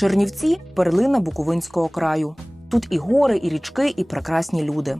Чернівці перлина Буковинського краю. Тут і гори, і річки, і прекрасні люди.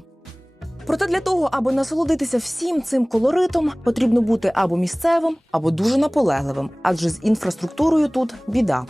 Проте для того, аби насолодитися всім цим колоритом, потрібно бути або місцевим, або дуже наполегливим, адже з інфраструктурою тут біда.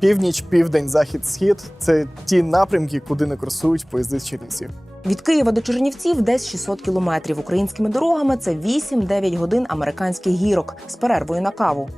Північ, південь, захід, схід це ті напрямки, куди не курсують поїзди з Чернівців. Від Києва до Чернівців десь 600 кілометрів. Українськими дорогами це 8-9 годин американських гірок з перервою на каву.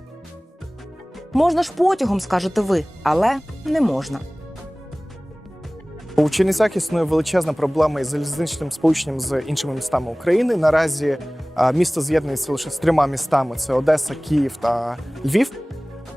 Можна ж потягом, скажете ви, але не можна. У Чернівцях існує величезна проблема із залізничним сполученням з іншими містами України. Наразі місто з'єднується лише з трьома містами: це Одеса, Київ та Львів.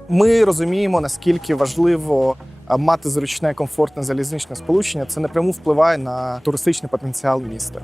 Ми розуміємо, наскільки важливо мати зручне, комфортне залізничне сполучення. Це напряму впливає на туристичний потенціал міста.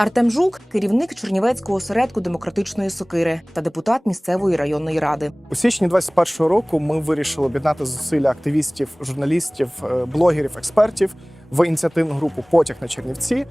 Артем Жук керівник Чернівецького осередку демократичної сокири та депутат місцевої районної ради. У січні 21-го року ми вирішили об'єднати зусилля активістів, журналістів, е, блогерів, експертів в ініціативну групу Потяг на Чернівці, е,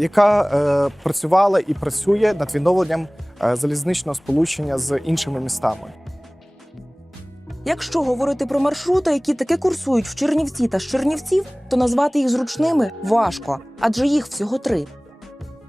яка е, працювала і працює над відновленням залізничного сполучення з іншими містами. Якщо говорити про маршрути, які таки курсують в Чернівці та з Чернівців, то назвати їх зручними важко, адже їх всього три.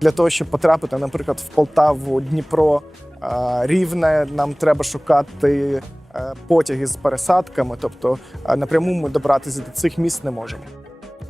Для того, щоб потрапити, наприклад, в Полтаву, Дніпро, е, Рівне, нам треба шукати е, потяги з пересадками, тобто е, напряму ми добратися до цих міст не можемо.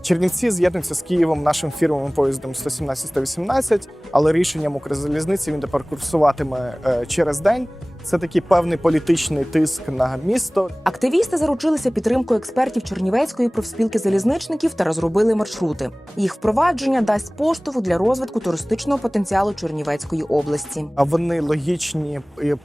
Чернівці з'єднуються з Києвом нашим фірмовим поїздом 117-118, але рішенням Укрзалізниці він тепер курсуватиме через день. Це такий певний політичний тиск на місто. Активісти заручилися підтримкою експертів Чернівецької профспілки залізничників та розробили маршрути. Їх впровадження дасть поштовх для розвитку туристичного потенціалу Чернівецької області. а вони логічні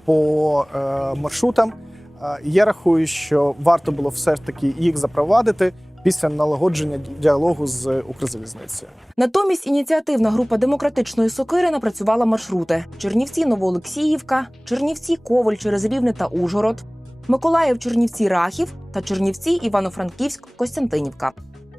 по е, маршрутам. Е, Я рахую, що варто було все ж таки їх запровадити після налагодження діалогу з Укрзалізницею. Натомість ініціативна група демократичної сокири напрацювала маршрути: Чернівці Новоолексіївка, Чернівці Коваль через Рівне та Ужгород, Миколаїв Чернівці Рахів та Чернівці Івано-Франківськ Костянтинівка.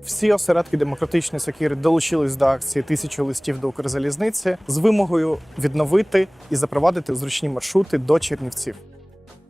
Всі осередки демократичної сокири долучились до акції тисячу листів до Укрзалізниці з вимогою відновити і запровадити зручні маршрути до Чернівців.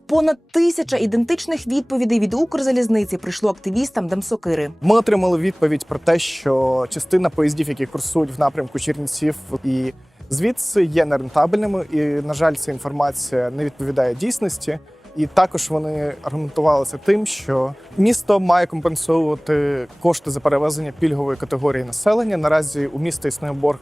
Понад тисяча ідентичних відповідей від Укрзалізниці прийшло активістам Демсокири. Ми отримали відповідь про те, що частина поїздів, які курсують в напрямку Чернівців і звідси, є нерентабельними, і на жаль, ця інформація не відповідає дійсності. І також вони аргументувалися тим, що місто має компенсувати кошти за перевезення пільгової категорії населення. Наразі у міста існує борг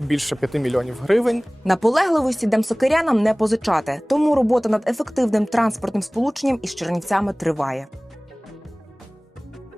більше 5 мільйонів гривень. Наполегливості демсокирянам не позичати, тому робота над ефективним транспортним сполученням із Чернівцями триває.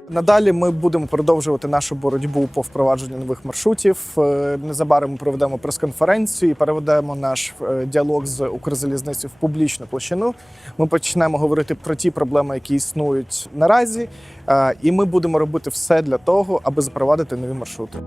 Надалі ми будемо продовжувати нашу боротьбу по впровадженню нових маршрутів. Е, Незабаром ми проведемо прес-конференцію і переведемо наш е, діалог з Укрзалізницею в публічну площину. Ми почнемо говорити про ті проблеми, які існують наразі, е, і ми будемо робити все для того, аби запровадити нові маршрути.